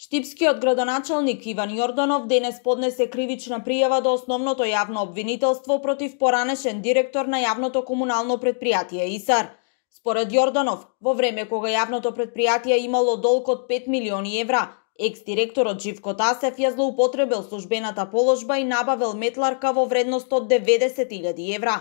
Штипскиот градоначалник Иван Јорданов денес поднесе кривична пријава до основното јавно обвинителство против поранешен директор на јавното комунално предпријатие ИСАР. Според Јорданов, во време кога јавното предпријатие имало долг од 5 милиони евра, екс-директорот Живко Тасев ја злоупотребил службената положба и набавил метларка во вредност од 90.000 евра.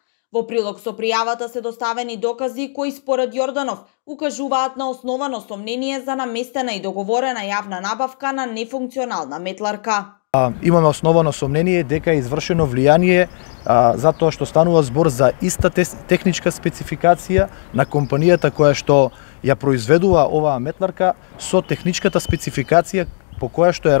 Во прилог со пријавата се доставени докази кои според Јорданов укажуваат на основано сомнение за наместена и договорена јавна набавка на нефункционална метларка. Имаме основано сомнение дека е извршено влијание а, затоа што станува збор за иста техничка спецификација на компанијата која што ја произведува оваа метларка со техничката спецификација по која што е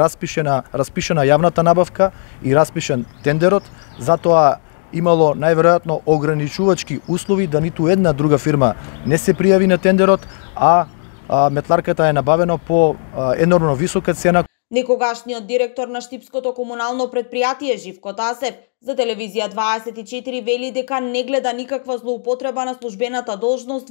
распишена, распишена јавната набавка и распишен тендерот, затоа имало најверојатно ограничувачки услови да ниту една друга фирма не се пријави на тендерот, а, а метларката е набавена по а, енормно висока цена. Некогашниот директор на Штипското комунално предпријатие Живко Тасев за телевизија 24 вели дека не гледа никаква злоупотреба на службената должност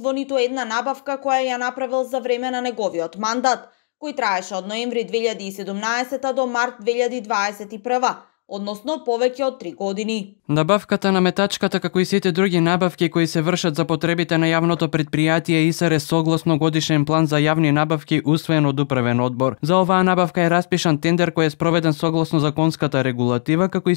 во ниту една набавка која ја направил за време на неговиот мандат, кој траеше од ноември 2017 до март 2021 односно повеќе од 3 години. Набавката на метачката како и сите други набавки кои се вршат за потребите на јавното предпријатие ИСР е согласно годишен план за јавни набавки усвоен од управен одбор. За оваа набавка е распишан тендер кој е спроведен согласно законската регулатива како и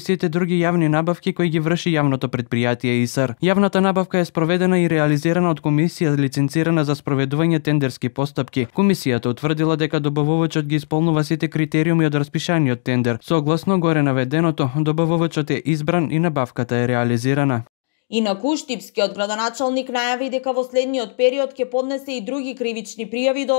сите други јавни набавки кои ги врши јавното предпријатие ИСР. Јавната набавка е спроведена и реализирана од комисија лиценцирана за спроведување тендерски постапки. Комисијата утврдила дека добавувачот ги исполнува сите критериуми од распишаниот тендер. Согласно горе наведено најавеното, добавувачот е избран и набавката е реализирана. Инаку, Штипскиот градоначалник најави дека во следниот период ќе поднесе и други кривични пријави до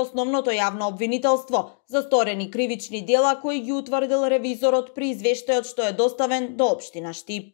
основното јавно обвинителство за сторени кривични дела кои ги утврдил ревизорот при извештајот што е доставен до општина Штип.